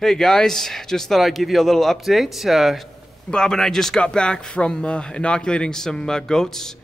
Hey guys, just thought I'd give you a little update. Uh, Bob and I just got back from uh, inoculating some uh, goats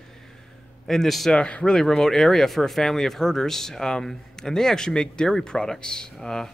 in this uh, really remote area for a family of herders, um, and they actually make dairy products. Uh,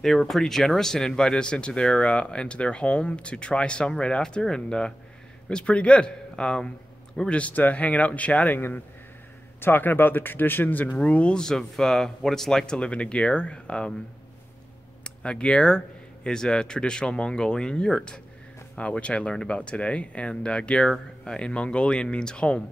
they were pretty generous and invited us into their uh, into their home to try some right after, and it was pretty good. Um, we were just hanging out and chatting and talking about the traditions and rules of what it's like to live in a ger. Um, a ger is a traditional Mongolian yurt, uh, which I learned about today. And uh, ger uh, in Mongolian means home.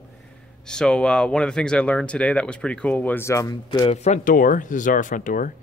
So uh, one of the things I learned today that was pretty cool was um, the front door, this is our front door,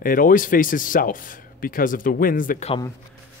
it always faces south because of the winds that come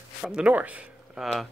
from the north. Uh,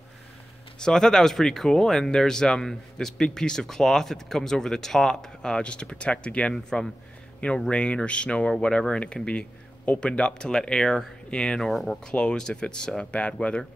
so I thought that was pretty cool. And there's um, this big piece of cloth that comes over the top uh, just to protect again from, you know, rain or snow or whatever. And it can be opened up to let air in or, or closed if it's uh, bad weather,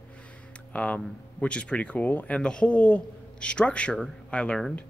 um, which is pretty cool. And the whole structure, I learned,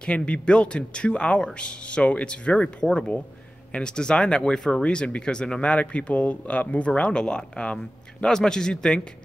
can be built in two hours. So it's very portable and it's designed that way for a reason because the nomadic people uh, move around a lot. Um, not as much as you'd think.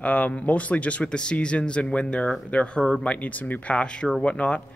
Um, mostly just with the seasons and when their their herd might need some new pasture or whatnot,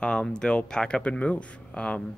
um, they'll pack up and move, um,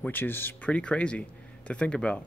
which is pretty crazy to think about.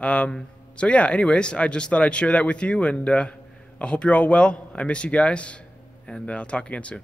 Um, so yeah, anyways, I just thought I'd share that with you, and uh, I hope you're all well. I miss you guys, and uh, I'll talk again soon.